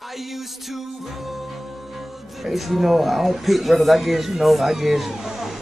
I used to roll the Case, you know, I don't pick records. I guess, you know, I guess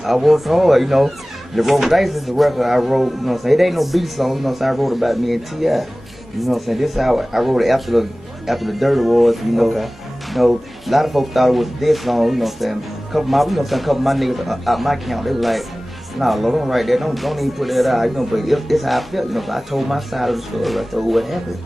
I work hard, you know. The Roll Dice is the record I wrote, you know what I'm saying? It ain't no beat song, you know what I'm saying? I wrote about me and T.I. You know what I'm saying? This is how I wrote it after the after the Dirty Wars, you know. Okay. You know, a lot of folks thought it was this song, you know what I'm saying? A couple of my, you know what I'm saying? A couple of my niggas out, out my count, they was like, nah, Lord, don't write that. Don't, don't even put that out, you know, but it, it's how I felt, you know. So I told my side of the story. I told what happened.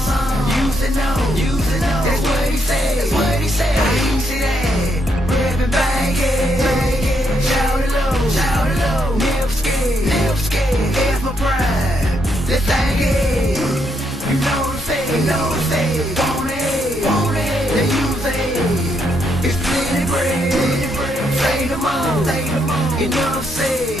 No more. Enough said. If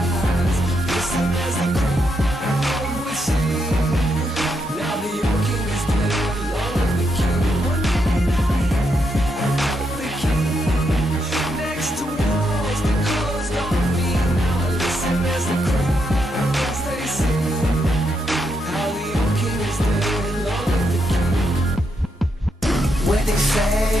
They say,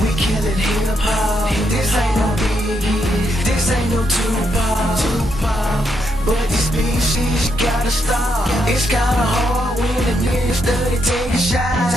we killing hip hop. This ain't no biggie, this ain't no Tupac. But this species gotta stop. It's kinda hard when a nigga study take a shot.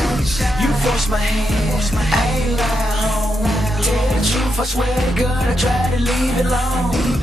You force my hand, I ain't lying home. Tell the truth, I swear to God, I try to leave it alone.